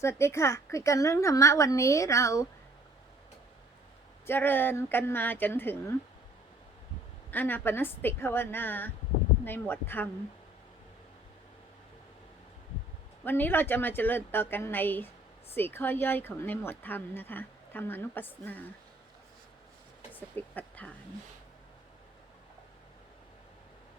สวัสดีค่ะ คุยกันเรื่องธรรมะวันนี้เรา เจริญกันมาจนถึงอนาปนสติภาวนาในหมวดธรรม วันนี้เราจะมาเจริญต่อกันในสี่ข้อย่อยของในหมวดธรรมนะคะ ธรรมานุปัสสนา สติปัฏฐาน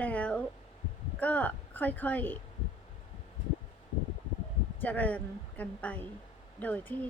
แล้วก็ค่อยๆ จริญกันไป โดยที่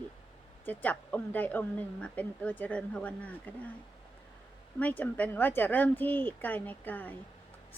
จะจับองค์ใดองค์หนึ่งมาเป็นตัวเจริญภาวนาก็ได้ ไม่จำเป็นว่าจะเริ่มที่กายในกาย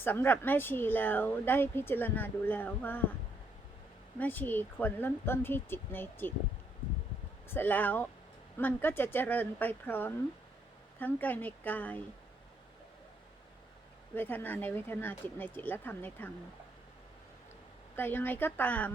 สำหรับแม่ชีแล้วได้พิจารณาดูแล้วว่า แม่ชีควรเริ่มต้นที่จิตในจิต เสร็จแล้วมันก็จะเจริญไปพร้อมทั้งกายในกาย เวทนาในเวทนาจิตในจิตและธรรมในธรรมแต่ยังไงก็ตาม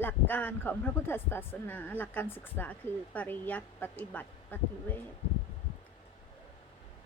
หลักการของพระพุทธศาสนา หลักการศึกษาคือปริยัติปฏิบัติปฏิเวท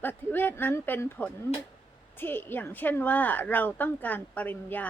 ปฏิเวทนั้นเป็นผลที่อย่างเช่นว่าเราต้องการปริญญา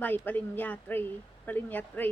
ใบปริญญาตรี ปริญญาตรี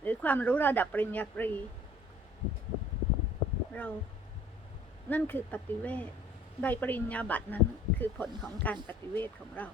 หรือความรู้ระดับปริญญาตรี เรา นั่นคือปฏิเวทใบปริญญาบัตรนั้นคือผลของการปฏิเวทของเรา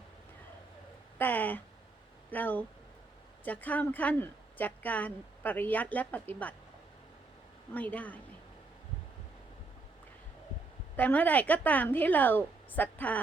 แต่เรา จะข้ามขั้นจากการปริยัติและปฏิบัติไม่ได้ แต่เมื่อใดก็ตามที่เราศรัทธา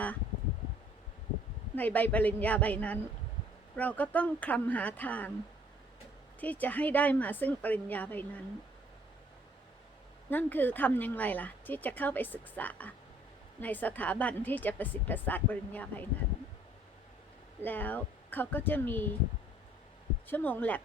ในใบปริญญาใบนั้น เราก็ต้องคลำหาทาง ที่จะให้ได้มาซึ่งปริญญาใบนั้น นั่นคือทำอย่างไรล่ะ ที่จะเข้าไปศึกษา ในสถาบันที่จะประสิทธิ์ประสาทปริญญาใบนั้น แล้วเขาก็จะมี ชั่วโมงแลบ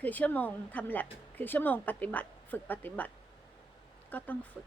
คือชั่วโมงทำแลบคือชั่วโมงปฏิบัติ ฝึกปฏิบัติ ก็ต้องฝึก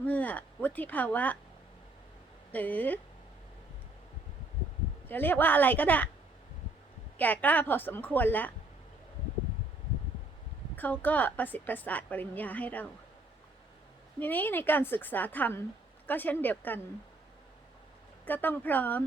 เมื่อวุฒิภาวะ หรือ จะเรียกว่าอะไรก็ได้ แก่กล้าพอสมควรแล้ว เขาก็ประสิทธิ์ประสาทปริญญาให้เราทีนี้ในการศึกษาธรรมก็เช่นเดียวกัน ก็ต้องพร้อม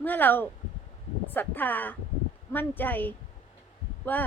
เมื่อเรา ศรัทธามั่นใจว่า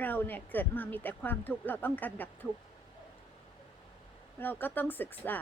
เราเนี่ยเกิดมามีแต่ความทุกข์เราต้องการดับทุกข์เราก็ต้องศึกษา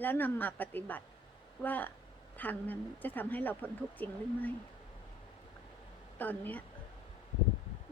แล้วนำมาปฏิบัติว่าทางนั้นจะทำให้เราพ้นทุกข์จริงหรือไม่ ตอนเนี้ย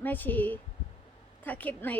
แม่ชีถ้าคิดใน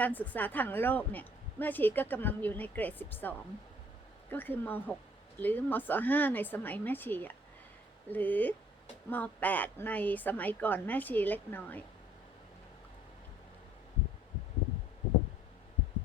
การศึกษาทางโลกเนี่ยแม่ชีก็กำลังอยู่ในเกรด 12 ก็คือม .6 หรือมศ 5 ในสมัยแม่ชีอะหรือ ม .8 ในสมัยก่อนแม่ชีเล็กน้อย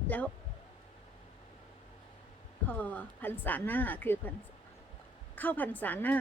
แล้ว พอพรรษาหน้าคือพรรเข้าพรรษาหน้า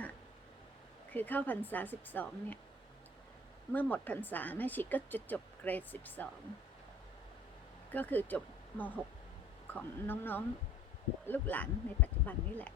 คือเข้าพรรษา12เนี่ย เมื่อหมดพรรษาแม่ชีก็จะจบเกรด12ก็คือจบม .6 ของน้องๆ ลูกหลานในปัจจุบันนี่แหละ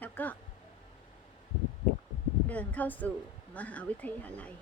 แล้วก็ เดินเข้าสู่มหาวิทยาลัย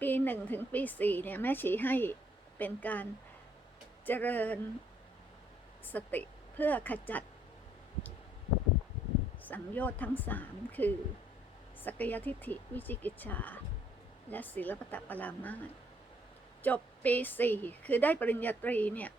ปีหนึ่งถึงปีสี่เนี่ยแม่ชีให้เป็นการเจริญสติเพื่อขจัด สังโยชน์ทั้งสามคือ สักยทิฏฐิวิจิกิจฉา และศีลปตปรามาสจบปีสี่คือได้ปริญญาตรีเนี่ย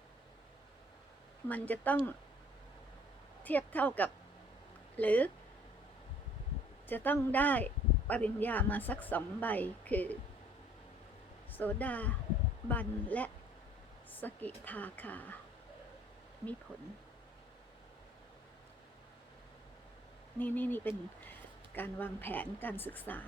มันจะต้องเทียบเท่ากับ หรือ จะต้องได้ปริญญามาสักสองใบคือ โสดาบันและสกิทาคา มีผล นี่นี่นี่เป็นการวางแผนการศึกษา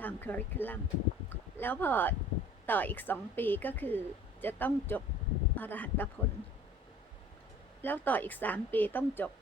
ตามคริคูลัม แล้วพอต่ออีกสองปีก็คือจะต้องจบอรหัตผล แล้วต่ออีกสามปีต้องจบ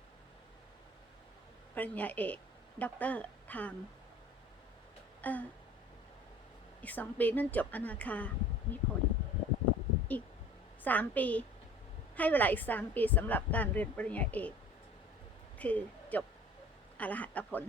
ปริญญาเอก ด็อกเตอร์ทางเอออีกสองปีนั่นจบอนาคามีผล อีกสามปี ให้เวลาอีกสามปีสำหรับการเรียนปริญญาเอก คือจบอรหัตผล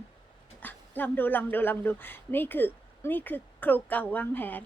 ลองดูลองดูลองดู นี่คือนี่คือครูเก่าวางแผน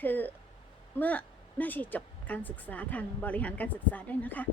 คือเมื่อแม่ชีจบการศึกษาทางบริหารการศึกษาด้วยนะคะ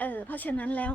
เออเพราะฉะนั้นแล้ว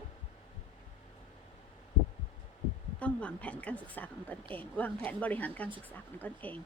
ต้องวางแผนการศึกษาของตนเอง วางแผนบริหารการศึกษาของตนเอง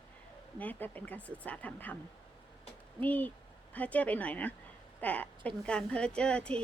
แม้แต่เป็นการศึกษาทางธรรม นี่เพ้อเจ้อไปหน่อยนะ แต่เป็นการเพ้อเจ้อที่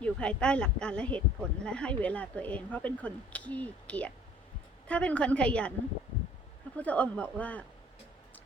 อยู่ภายใต้หลักการและเหตุผลและให้เวลาตัวเอง เพราะเป็นคนขี้เกียจ ถ้าเป็นคนขยัน พระพุทธองค์บอกว่า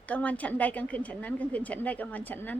กลางวันฉันใดกลางคืนฉันนั้นกลางคืนฉันใดกลางวันฉันนั้น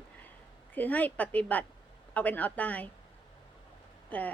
คือให้ปฏิบัติเอาเป็นเอาตาย แต่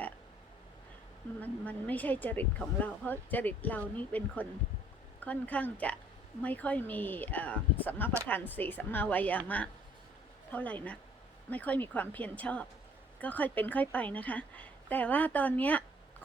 มันมันไม่ใช่จริตของเรา เพราะจริตเรานี่เป็นคนค่อนข้างจะไม่ค่อยมีสัมมาประธานสี่สัมมาวายามะ เท่าไหร่นักไม่ค่อยมีความเพียรชอบ ก็ค่อยเป็นค่อยไปนะคะ แต่ว่าตอนเนี้ย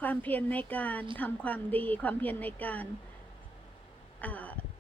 ความเพียรในการทำความดี ความเพียรในการ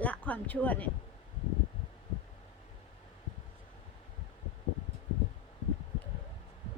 ละความชั่วเนี่ย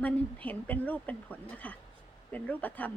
มันเห็นเป็นรูปเป็นผลนะคะ เป็นรูปธรรม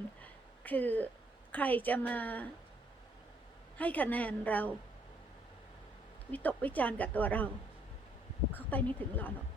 คือใครจะมาให้คะแนนเรา วิตกวิจารณ์กับตัวเรา เขาไปไม่ถึงหรอก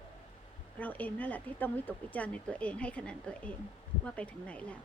เราเองนั่นแหละที่ต้องวิตกวิจารณ์ในตัวเองให้คะแนนตัวเองว่าไปถึงไหนแล้ว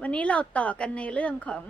วันนี้เราต่อกันในเรื่องของ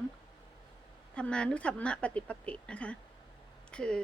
ธรรมานุธรรมะปฏิปตินะคะ คือ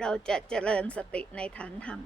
เราจะเจริญสติในฐานธรรม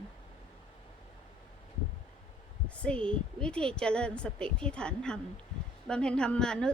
4. วิธีเจริญสติที่ฐานธรรมบำเพ็ญธรรมานุ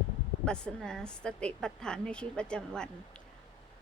ปัสสนาสติปัฏฐานในชีวิตประจำวัน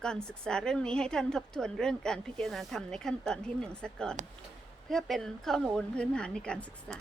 ก่อนศึกษาเรื่องนี้ให้ท่านทบทวนเรื่องการพิจารณาธรรมในขั้นตอนที่หนึ่งซะก่อน เพื่อเป็นข้อมูลพื้นฐานในการศึกษา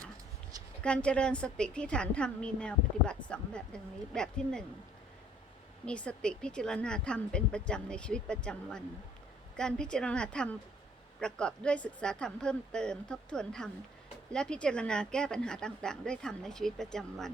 การเจริญสติที่ฐานธรรมมีแนวปฏิบัติสองแบบดังนี้ แบบที่หนึ่งมีสติพิจารณาธรรมเป็นประจำในชีวิตประจำวัน การพิจารณาธรรมประกอบด้วยศึกษาธรรมเพิ่มเติม ทบทวนธรรม และพิจารณาแก้ปัญหาต่างๆ ด้วยธรรมในชีวิตประจำวัน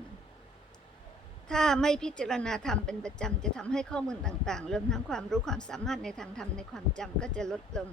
ถ้าไม่พิจารณาธรรมเป็นประจำจะทำให้ข้อมูลต่างๆรวมทั้งความรู้ความสามารถในทางธรรมในความจำก็จะลดลง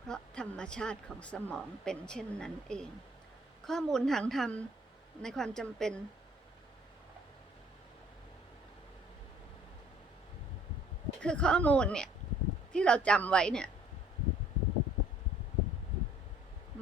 เพราะธรรมชาติของสมองเป็นเช่นนั้นเอง ข้อมูลทางธรรมในความจำเป็น คือข้อมูลเนี่ยที่เราจำไว้เนี่ย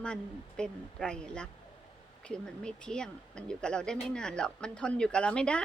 มันเป็นไตรลักษณ์ คือมันไม่เที่ยง มันอยู่กับเราได้ไม่นานหรอก มันทนอยู่กับเราไม่ได้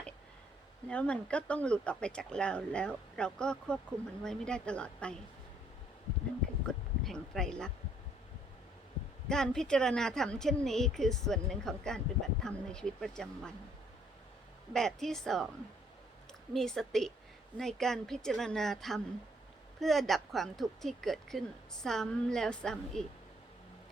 แล้วมันก็ต้องหลุดออกไปจากเราแล้ว เราก็ควบคุมมันไว้ไม่ได้ตลอดไป นั่นคือกฎแห่งไตรลักษณ์การพิจารณาธรรมเช่นนี้คือส่วนหนึ่งของการปฏิบัติธรรมในชีวิตประจำวัน แบบที่สองมีสติในการพิจารณาธรรม เพื่อดับความทุกข์ที่เกิดขึ้นซ้ำแล้วซ้ำอีก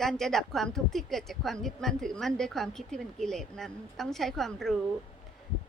การจะดับความทุกข์ที่เกิดจากความยึดมั่นถือมั่นด้วยความคิดที่เป็นกิเลสนั้น ต้องใช้ความรู้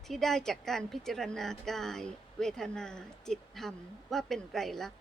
ที่ได้จากการพิจารณากาย เวทนา จิตธรรมว่าเป็นไตรลักษณ์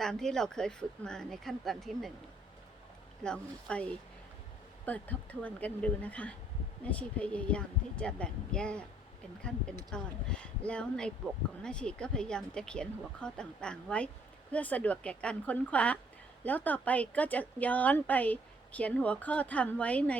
ตามที่เราเคยฝึกมาในขั้นตอนที่หนึ่งลองไปเปิดทบทวนกันดูนะคะแม่ชีพยายามที่จะแบ่งแยกเป็นขั้นเป็นตอน แล้วในปกของแม่ชีก็พยายามจะเขียนหัวข้อต่างๆ ไว้ เพื่อสะดวกแก่การค้นคว้า แล้วต่อไปก็จะย้อนไปเขียนหัวข้อทำไว้ใน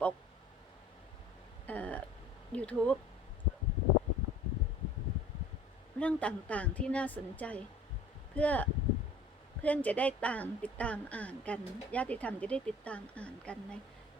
ปกเอ่อ YouTube เรื่องต่างๆที่น่าสนใจ เพื่อเพื่อนจะได้ตามติดตามอ่านกัน ญาติธรรมจะได้ติดตามอ่านกันใน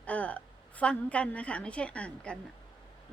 เอ่อฟังกันนะคะไม่ใช่อ่านกัน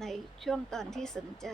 ในช่วงตอนที่สนใจ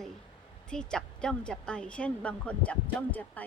ที่จับจ้องจะไป เช่น บางคนจับจ้องจะไป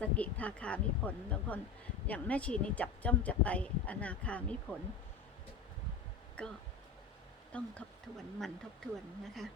สกิทาคามิผลบางคน อย่างแม่ชีนี่จับจ้องจะไปอนาคามิผล ก็ต้องทบทวนหมันทบทวนนะคะ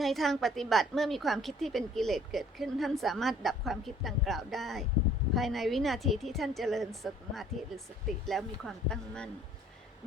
ในทางปฏิบัติเมื่อมีความคิดที่เป็นกิเลสเกิดขึ้น ท่านสามารถดับความคิดดังกล่าวได้ ภายในวินาทีที่ท่านเจริญสมาธิหรือสติแล้วมีความตั้งมั่น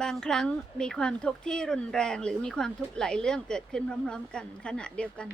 บางครั้งมีความทุกข์ที่รุนแรงหรือมีความทุกข์หลายเรื่องเกิดขึ้นพร้อม ๆ กัน ขณะเดียวกัน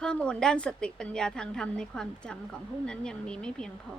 ข้อมูลด้านสติปัญญาทางธรรมในความจำของผู้นั้นยังมีไม่เพียงพอ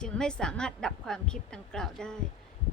จึงไม่สามารถดับความคิดดังกล่าวได้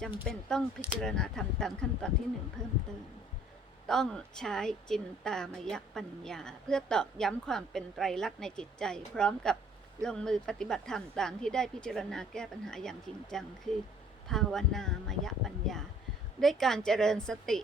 จำเป็นต้องพิจารณาธรรมตามขั้นตอนที่หนึ่งเพิ่มเติม ต้องใช้จินตามยปัญญา เพื่อตอกย้ำความเป็นไตรลักษณ์ในจิตใจ พร้อมกับลงมือปฏิบัติธรรมตามที่ได้พิจารณาแก้ปัญหาอย่างจริงจังคือ ภาวนามยปัญญา ด้วยการเจริญสติ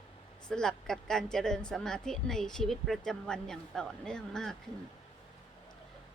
สลับกับการเจริญสมาธิในชีวิตประจำวันอย่างต่อเนื่องมากขึ้น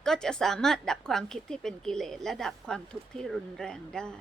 ก็จะสามารถดับความคิดที่เป็นกิเลสและดับความทุกข์ที่รุนแรงได้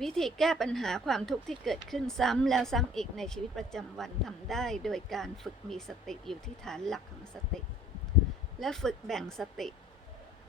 วิธีแก้ปัญหาความทุกข์ที่เกิดขึ้นซ้ำแล้วซ้ำอีกในชีวิตประจำวันทำได้ โดยการฝึกมีสติอยู่ที่ฐานหลักของสติ และฝึกแบ่งสติ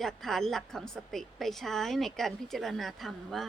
จากฐานหลักของสติไปใช้ในการพิจารณาธรรมว่า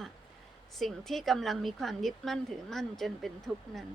สิ่งที่กำลังมีความยึดมั่นถือมั่นจนเป็นทุกข์นั้น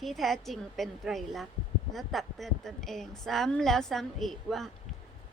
ที่แท้จริงเป็นไตรลักษณ์และตักเตือนตนเองซ้ำแล้วซ้ำอีกว่า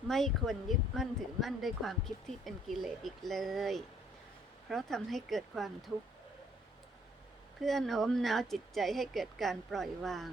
ไม่ควรยึดมั่นถือมั่นด้วยความคิดที่เป็นกิเลสอีกเลย เพราะทำให้เกิดความทุกข์ เพื่อโน้มน้าวจิตใจให้เกิดการปล่อยวาง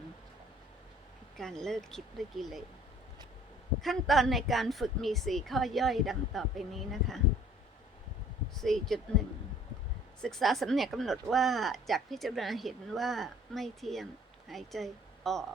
การเลิกคิดด้วยกิเลส ขั้นตอนในการฝึกมีสี่ข้อย่อยดังต่อไปนี้นะคะ 4.1 ศึกษาสำเนียกกำหนดว่าจากพิจารณาเห็นว่าไม่เที่ยงหายใจออก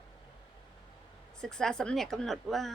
ศึกษาสำเนียกกำหนดว่า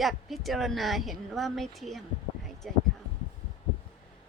จากพิจารณาเห็นว่าไม่เที่ยงหายใจเข้า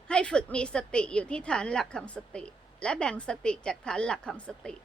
ให้ฝึกมีสติอยู่ที่ฐานหลักของสติ และแบ่งสติจากฐานหลักของสติ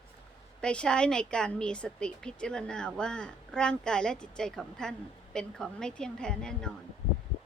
ไปใช้ในการมีสติพิจารณาว่าร่างกายและจิตใจของท่านเป็นของไม่เที่ยงแท้แน่นอน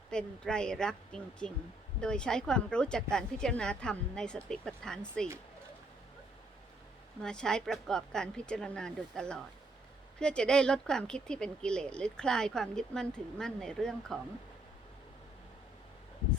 เป็นไตรลักษณ์จริง ๆ โดยใช้ความรู้จากการพิจารณาธรรมในสติปัฏฐานสี่มาใช้ประกอบการพิจารณาโดยตลอด เพื่อจะได้ลดความคิดที่เป็นกิเลสหรือคลายความยึดมั่นถือมั่นในเรื่องของ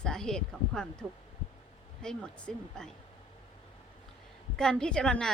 สาเหตุของความทุกข์ให้หมดสิ้นไป การพิจารณา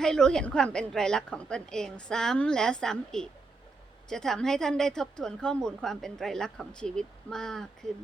ให้รู้เห็นความเป็นไตรลักษณ์ของตนเองซ้ำและซ้ำอีก จะทำให้ท่านได้ทบทวนข้อมูลความเป็นไตรลักษณ์ของชีวิตมากขึ้น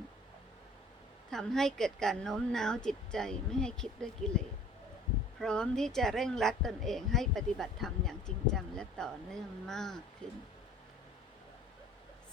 ทำให้เกิดการโน้มน้าวจิตใจไม่ให้คิดด้วยกิเลส พร้อมที่จะเร่งรัดตนเองให้ปฏิบัติธรรมอย่างจริงจังและต่อเนื่องมากขึ้น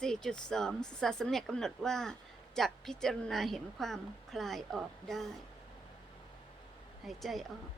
4.2ศึกษาสำเนียกำหนดว่าจากพิจารณาเห็นความคลายออกได้ หายใจออก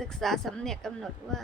ศึกษาสำเนียกกำหนดว่า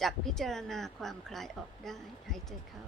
จากพิจารณาความคลายออกได้หายใจเข้า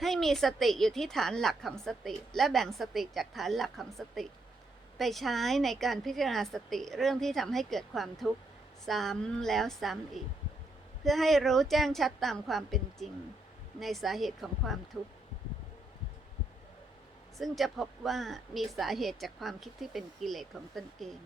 ให้มีสติอยู่ที่ฐานหลักของสติ และแบ่งสติจากฐานหลักของสติ ไปใช้ในการพิจารณาสติเรื่องที่ทำให้เกิดความทุกข์ซ้ำแล้วซ้ำอีก เพื่อให้รู้แจ้งชัดตามความเป็นจริง ในสาเหตุของความทุกข์ซึ่งจะพบว่ามีสาเหตุจากความคิดที่เป็นกิเลสของตนเอง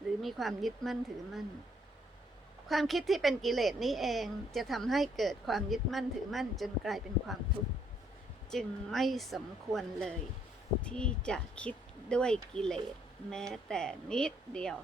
หรือมีความยึดมั่นถือมั่น ความคิดที่เป็นกิเลสนี้เองจะทำให้เกิดความยึดมั่นถือมั่นจนกลายเป็นความทุกข์จึงไม่สมควรเลย ที่จะคิดด้วยกิเลสแม้แต่นิดเดียว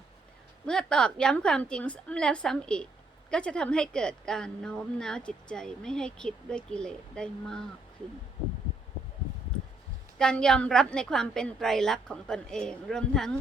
เมื่อตอกย้ำความจริงซ้ำแล้วซ้ำอีก ก็จะทำให้เกิดการโน้มน้าวจิตใจไม่ให้คิดด้วยกิเลสได้มากขึ้น การยอมรับในความเป็นไตรลักษณ์ของตนเองรวมทั้ง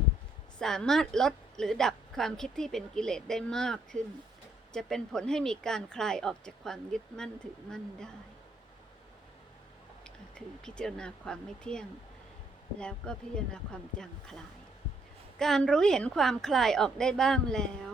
สามารถลดหรือดับความคิดที่เป็นกิเลสได้มากขึ้น จะเป็นผลให้มีการคลายออกจากความยึดมั่นถือมั่นได้ก็คือพิจารณาความไม่เที่ยง แล้วก็พิจารณาความจางคลาย การรู้เห็นความคลายออกได้บ้างแล้ว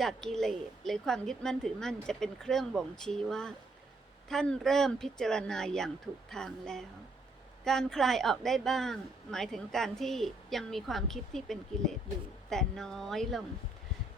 จากกิเลสหรือความยึดมั่นถือมั่นจะเป็นเครื่องบ่งชี้ว่า ท่านเริ่มพิจารณาอย่างถูกทางแล้ว การคลายออกได้บ้าง หมายถึงการที่ยังมีความคิดที่เป็นกิเลสอยู่ แต่น้อยลง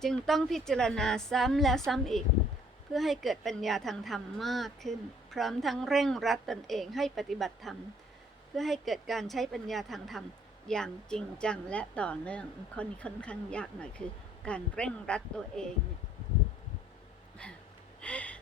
จึงต้องพิจารณาซ้ำแล้วซ้ำอีก เพื่อให้เกิดปัญญาทางธรรมมากขึ้น พร้อมทั้งเร่งรัดตนเองให้ปฏิบัติธรรม เพื่อให้เกิดการใช้ปัญญาทางธรรมอย่างจริงจังและต่อเนื่องข้อนี้ค่อนข้างยากหน่อยคือ การเร่งรัดตัวเอง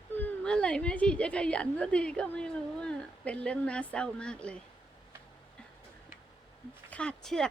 เมเมื่อไหร่แม่ชีจะขยันสักทีก็ไม่รู้อะเป็นเรื่องน่าเศร้ามากเลย คาดเชือก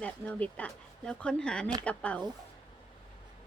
แบบโนบิตะ แล้วค้นหาในกระเป๋า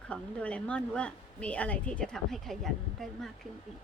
ของโดเรมอนว่ามีอะไรที่จะทำให้ขยันได้มากขึ้นอีก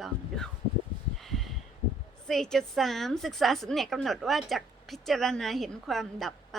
ลองดู 4.3 ศึกษาสำเนียกกำหนดว่าจากพิจารณาเห็นความดับไป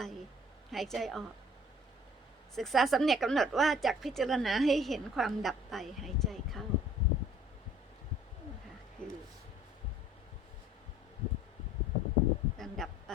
หายใจออก ศึกษาสำเนียกกำหนดว่าจากพิจารณาให้เห็นความดับไปหายใจเข้านะคะคือการดับไป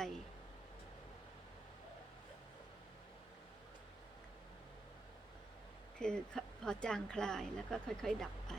คือพอจางคลายแล้วก็ค่อย ๆ ดับไป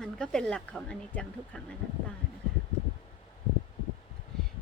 มันก็เป็นหลักของอนิจจังทุกขังอนัตตานะคะ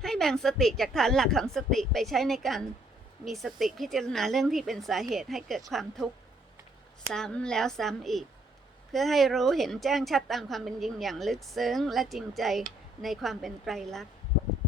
ให้แบ่งสติจากฐานหลักของสติไปใช้ในการมีสติพิจารณาเรื่องที่เป็นสาเหตุให้เกิดความทุกข์ ซ้ำแล้วซ้ำอีก เพื่อให้รู้เห็นแจ้งชัดตามความเป็นจริงอย่างลึกซึ้ง และจริงใจในความเป็นไตรลักษณ์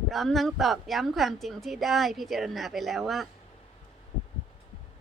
พร้อมทั้งตอกย้ำความจริงที่ได้พิจารณาไปแล้วว่า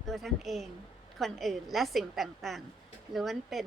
ตัวท่านเอง คนอื่นและสิ่งต่างๆล้วนเป็น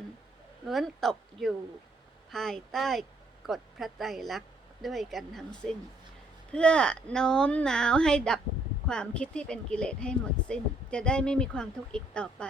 ล้วนตกอยู่ภายใต้กฎพระไตรลักษณ์ด้วยกันทั้งสิ้น เพื่อโน้มน้าวให้ดับความคิดที่เป็นกิเลสให้หมดสิ้น จะได้ไม่มีความทุกข์อีกต่อไป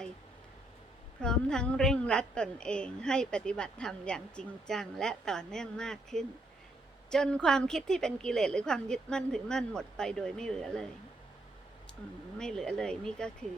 พร้อมทั้งเร่งรัดตนเองให้ปฏิบัติธรรมอย่างจริงจังและต่อเนื่องมากขึ้น จนความคิดที่เป็นกิเลสหรือความยึดมั่นถือมั่นหมดไปโดยไม่เหลือเลย ไม่เหลือเลยนี่ก็คือ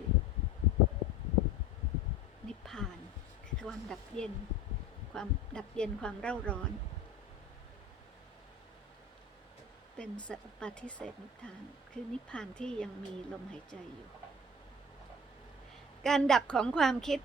นิพพาน ความดับเย็น ความดับเย็นความเร่าร้อน เป็นสัพปาทิเศษนิพพาน คือนิพพานที่ยังมีลมหายใจอยู่ การดับของความคิด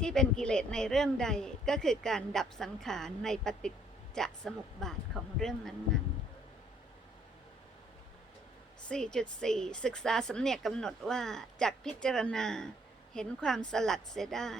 ที่เป็นกิเลสในเรื่องใดก็คือการดับสังขารในปฏิจจสมุปบาทของเรื่องนั้นๆ4.4 ศึกษาสำเนียกกำหนดว่าจากพิจารณาเห็นความสลัดเสียได้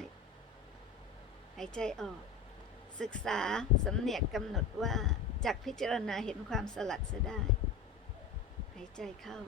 หายใจออก ศึกษาสำเนียกกำหนดว่าจากพิจารณาเห็นความสลัดเสียได้ หายใจเข้า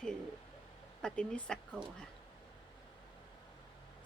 คือปฏินิสักโคค่ะ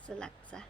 สลัดซะ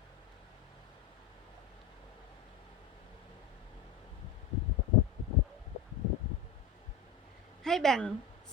ให้แบ่ง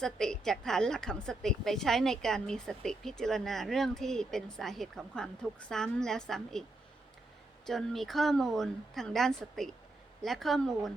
สติจากฐานหลักของสติไปใช้ในการมีสติพิจารณาเรื่องที่เป็นสาเหตุของความทุกข์ซ้ำแล้วซ้ำอีก จนมีข้อมูลทางด้านสติ และข้อมูล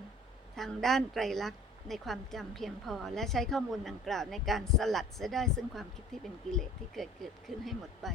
ทางด้านไตรลักษณ์ในความจำเพียงพอ และใช้ข้อมูลดังกล่าวในการสลัดเสียได้ซึ่งความคิดที่เป็นกิเลสที่เกิดเกิดขึ้นให้หมดไป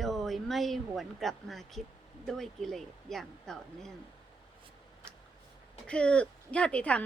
โดยไม่หวนกลับมาคิดด้วยกิเลสอย่างต่อเนื่อง คือญาติธรรม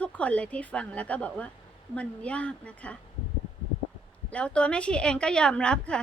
ทุกๆคนเลยที่ฟังแล้วก็บอกว่ามันยากนะคะ แล้วตัวแม่ชีเองก็ยอมรับค่ะ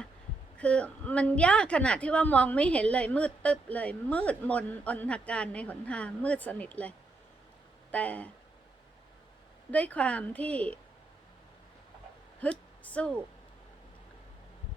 คือมันยากขนาดที่ว่ามองไม่เห็นเลยมืดตึบเลย มืดมนอนทการในหนทางมืดสนิทเลย แต่ด้วยความที่ฮึดสู้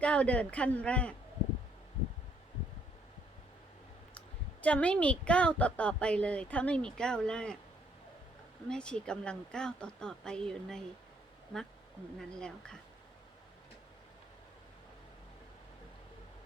ก้าวเดินขั้นแรก จะไม่มีก้าวต่อๆไปเลย ถ้าไม่มีก้าวแรก แม่ชีกำลังก้าวต่อๆไปอยู่ในมรรคนั้นแล้วค่ะ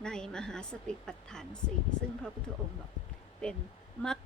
ในมหาสติปัฏฐานสี่ซึ่งพระพุทธองค์บอกเป็นมรรค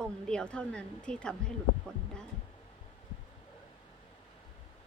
องค์เดียวเท่านั้นที่ทำให้หลุดพ้นได้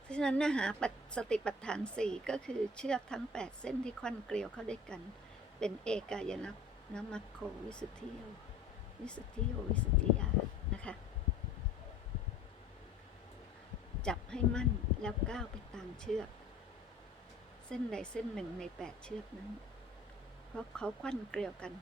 เพราะฉะนั้นนะหาปัสติปัฏฐานสี่ก็คือเชือกทั้งแปดเส้นที่ควันเกลียวเข้าด้วยกัน เป็นเอกายนักนมัคโควิสุทธิโยวิสุทธิโยวิสุทธิยานะคะจับให้มั่นแล้วก้าวไปตามเชือก เส้นใดเส้นหนึ่งในแปดเชือกนั้น เพราะเขาควันเกลียวกัน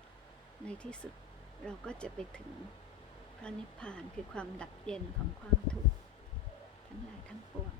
ในที่สุดเราก็จะไปถึงพระนิพพานคือความดับเย็นของความทุกข์ทั้งหลายทั้งปวง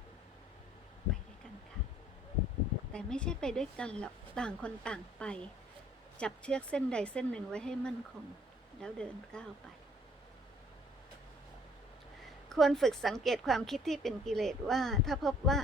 ไปด้วยกันค่ะ แต่ไม่ใช่ไปด้วยกันหรอกต่างคนต่างไป จับเชือกเส้นใดเส้นหนึ่งไว้ให้มั่นคง แล้วเดินก้าวไป ควรฝึกสังเกตความคิดที่เป็นกิเลสว่า ถ้าพบว่า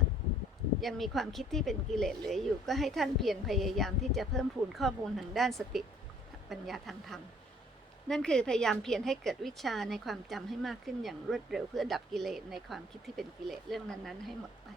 ยังมีความคิดที่เป็นกิเลสเหลืออยู่ ก็ให้ท่านเพียรพยายามที่จะเพิ่มพูนข้อมูลทางด้านสติปัญญาทางธรรม นั่นคือพยายามเพียรให้เกิดวิชาในความจำให้มากขึ้นอย่างรวดเร็วเพื่อดับกิเลสในความคิดที่เป็นกิเลสเรื่องนั้นๆ ให้หมดไป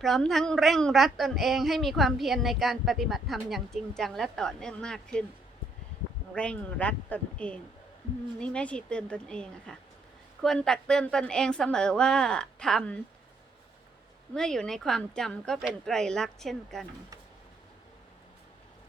พร้อมทั้งเร่งรัดตนเองให้มีความเพียรในการปฏิบัติธรรมอย่างจริงจังและต่อเนื่องมากขึ้น เร่งรัดตนเองนี่แม่ชีเตือนตนเองอะค่ะ ควรตักเตือนตนเองเสมอว่าทำ เมื่ออยู่ในความจำก็เป็นไตรลักษณ์เช่นกัน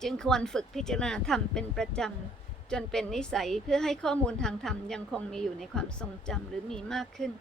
จึงควรฝึกพิจารณาธรรมเป็นประจำจนเป็นนิสัยเพื่อให้ข้อมูลทางธรรมยังคงมีอยู่ในความทรงจำหรือมีมากขึ้น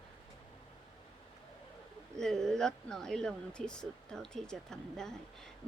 หรือลดน้อยลงที่สุดเท่าที่จะทำได้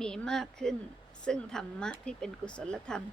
มีมากขึ้นซึ่งธรรมะที่เป็นกุศลธรรม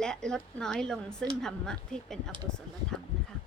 และลดน้อยลงซึ่งธรรมะที่เป็นอกุศลธรรมนะคะ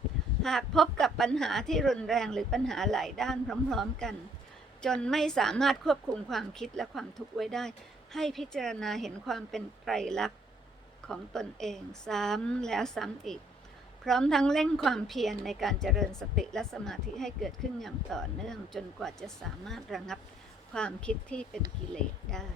หากพบกับปัญหาที่รุนแรงหรือปัญหาหลายด้านพร้อม ๆ กัน จนไม่สามารถควบคุมความคิดและความทุกข์ไว้ได้ ให้พิจารณาเห็นความเป็นไตรลักษณ์ของตนเองซ้ำแล้วซ้ำอีก พร้อมทั้งเร่งความเพียรในการเจริญสติและสมาธิให้เกิดขึ้นอย่างต่อเนื่อง จนกว่าจะสามารถระงับความคิดที่เป็นกิเลสได้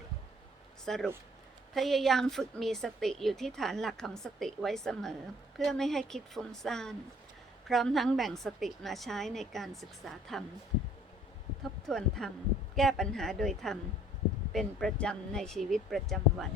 สรุป พยายามฝึกมีสติอยู่ที่ฐานหลักของสติไว้เสมอ เพื่อไม่ให้คิดฟุ้งซ่าน พร้อมทั้งแบ่งสติมาใช้ในการศึกษาธรรม ทวนธรรม แก้ปัญหาโดยธรรม เป็นประจำในชีวิตประจำวัน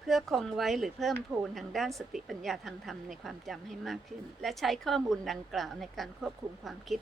เพื่อคงไว้หรือเพิ่มพูนทางด้านสติปัญญาทางธรรมในความจำให้มากขึ้น และใช้ข้อมูลดังกล่าวในการควบคุมความคิด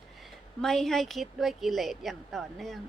ไม่ให้คิดด้วยกิเลสอย่างต่อเนื่อง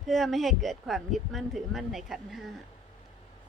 เพื่อไม่ให้เกิดความยึดมั่นถือมั่นในขันห้า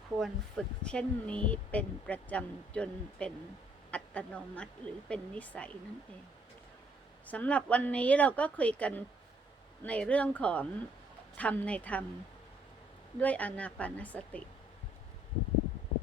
ควรฝึกเช่นนี้เป็นประจำจนเป็นอัตโนมัติหรือเป็นนิสัยนั่นเองสำหรับวันนี้เราก็คุยกัน ในเรื่องของธรรมในธรรม ด้วยอนาปานสติ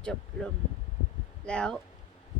จบลง แล้ว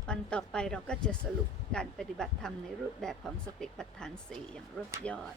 วันต่อไปเราก็จะสรุปการปฏิบัติธรรมในรูปแบบของสติปัฏฐานสี่อย่างรวบยอด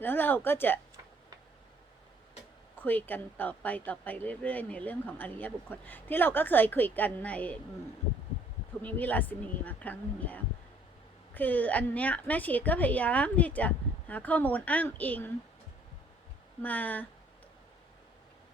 แล้วเราก็จะคุยกันต่อไปต่อไปเรื่อย ๆ ในเรื่องของอริยบุคคล ที่เราก็เคยคุยกันในภูมิวิลาสินีมาครั้งหนึ่งแล้ว คืออันเนี้ยแม่ชีก็พยายามที่จะ หาข้อมูลอ้างอิง มา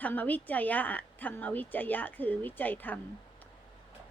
ธรรมวิจยะอะธรรมวิจยะคือวิจัยธรรม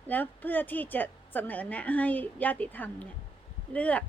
แล้วเพื่อที่จะเสนอแนะให้ญาติธรรมเนี่ยเลือก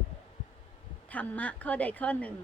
ธรรมะข้อใดข้อหนึ่ง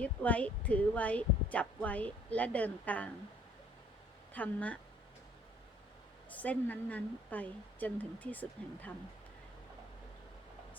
ยึดไว้ถือไว้จับไว้และเดินตาม ธรรมะ เส้นนั้น ๆ ไปจนถึงที่สุดแห่งธรรม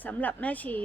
สำหรับแม่ชี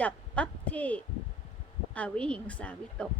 จับปั๊บที่อวิหิงสาวิตก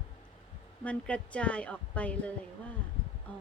มันกระจายออกไปเลยว่าอ๋อ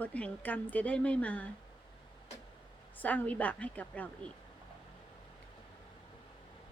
กฎแห่งกรรมจะได้ไม่มา สร้างวิบากให้กับเราอีก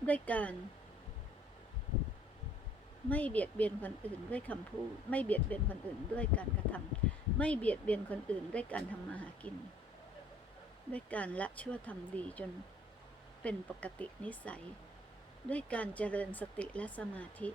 ด้วยการไม่เบียดเบียนคนอื่นด้วยคำพูด ไม่เบียดเบียนคนอื่นด้วยการกระทำไม่เบียดเบียนคนอื่นด้วยการทำมาหากิน ด้วยการละชั่วทำดีจน เป็นปกตินิสัย ด้วยการเจริญสติและสมาธิ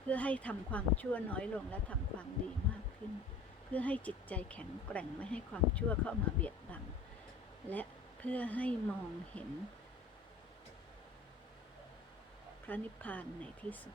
เพื่อให้ทำความชั่วน้อยลงและทำความดีมากขึ้น เพื่อให้จิตใจแข็งแกร่งไม่ให้ความชั่วเข้ามาเบียดบัง และเพื่อให้มองเห็น พระนิพพานในที่สุด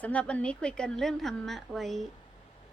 สำหรับวันนี้คุยกันเรื่องธรรมะไว้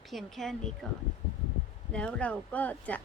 เพียงแค่นี้ก่อน แล้วเราก็จะ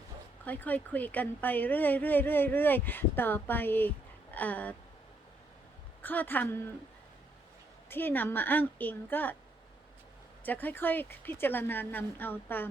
ค่อยๆคคุยกันไปเรื่อยๆเรื่อยๆเรื่อยๆต่อไปอข้อธรรมที่นำมาอ้างอิงก็จะค่อย ๆ พิจารณานำเอาตาม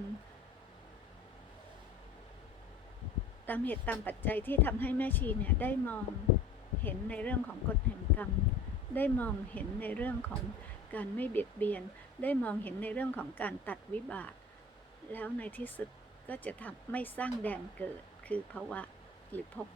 ตามเหตุตามปัจจัยที่ทำให้แม่ชีเนี่ยได้มองเห็นในเรื่องของกฎแห่งกรรม ได้มองเห็นในเรื่องของการไม่เบียดเบียน ได้มองเห็นในเรื่องของการตัดวิบาก แล้วในที่สุด ก็จะทำไม่สร้างแดนเกิดคือภาวะหรือภพ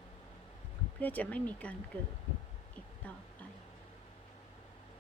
เพื่อจะไม่มีการเกิดอีกต่อไป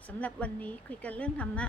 สำหรับวันนี้คุยกันเรื่องธรรมะ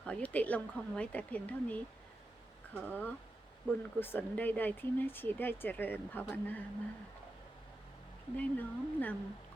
ขอยุติลงคงไว้แต่เพียงเท่านี้ ขอบุญกุศลใด ๆ ที่แม่ชีได้เจริญภาวนามา ได้น้อมน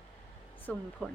ำส่งผล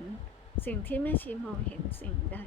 สิ่งที่แม่ชีมองเห็นสิ่งใด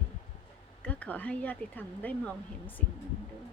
ก็ขอให้ญาติธรรมได้มองเห็นสิ่งนั้นด้วย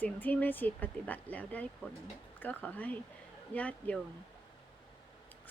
สิ่งที่แม่ชีปฏิบัติแล้วได้ผล ก็ขอให้ญาติโยม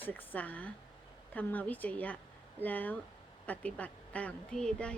ศึกษา ธรรมวิจยะแล้วปฏิบัติตามที่ได้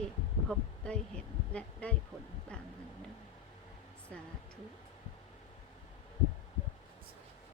พบได้เห็นและได้ผลตามนั้นด้วย สาธุ